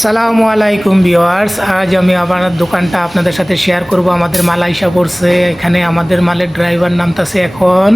আসসালামু আলাইকুম ভিওয়ার্স আজ আমি আমার দোকানটা আপনাদের সাথে শেয়ার করব। আমাদের মাল আইসা পড়ছে, এখানে আমাদের মালের ড্রাইভার নামতাছে এখন।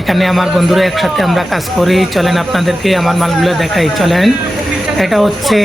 এখানে আমার বন্ধুরা একসাথে আমরা কাজ করি। চলেন আপনাদেরকে আমার মালগুলো দেখাই। চলেন, এটা হচ্ছে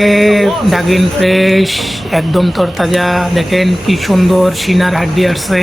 ডাগিন ফ্রেশ একদম তরতাজা। দেখেন কি সুন্দর সিনার হাড্ডি আসছে,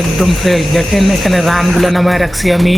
একদম ফ্রেশ দেখেন, এখানে রানগুলো নামায় রাখছি আমি।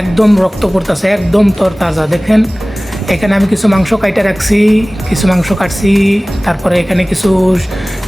একদম রক্ত পড়তেছে, একদম তরতাজা। দেখেন এখানে আমি কিছু মাংস কাইটে রাখছি, কিছু মাংস কাটছি, তারপরে এখানে কিছু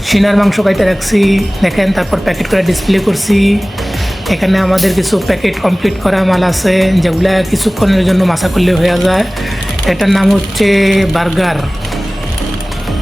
সিনার মাংস কাইটে রাখছি, দেখেন, তারপর প্যাকেট করে ডিসপ্লে করছি। এখানে আমাদের কিছু প্যাকেট কমপ্লিট করা মাল আছে, যেগুলা কিছুক্ষণের জন্য মাসা করলে হয়ে যায়। এটার নাম হচ্ছে বার্গার।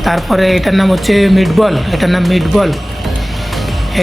তারপরে এটার নাম হচ্ছে মিটবল এটার নাম মিটবল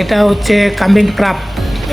এটা হচ্ছে কাম্বিং ক্রাপ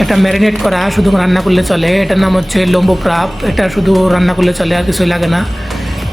এটা ম্যারিনেট করা, শুধু রান্না করলে চলে। এটার নাম হচ্ছে লম্বো প্রাপ এটা শুধু রান্না করলে চলে, আর কিছুই লাগে না।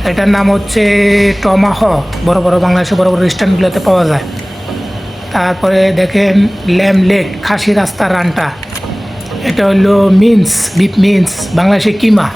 এটার নাম হচ্ছে টমাহ। বড় বড় বাংলাদেশে বড় বড় রেস্টুরেন্টগুলোতে পাওয়া যায়। তারপরে দেখেন ল্যাম লেগ খাসি রাস্তা, রানটা। এটা হলো মিন্স বিফ মিন্স, বাংলাদেশে কিমা।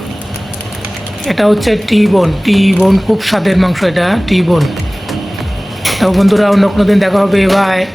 এটা হচ্ছে টি বোন টি বোন খুব স্বাদের মাংস এটা, টি বোন। তো বন্ধুরা, অন্য কোনো দিন দেখা হবে, বাই।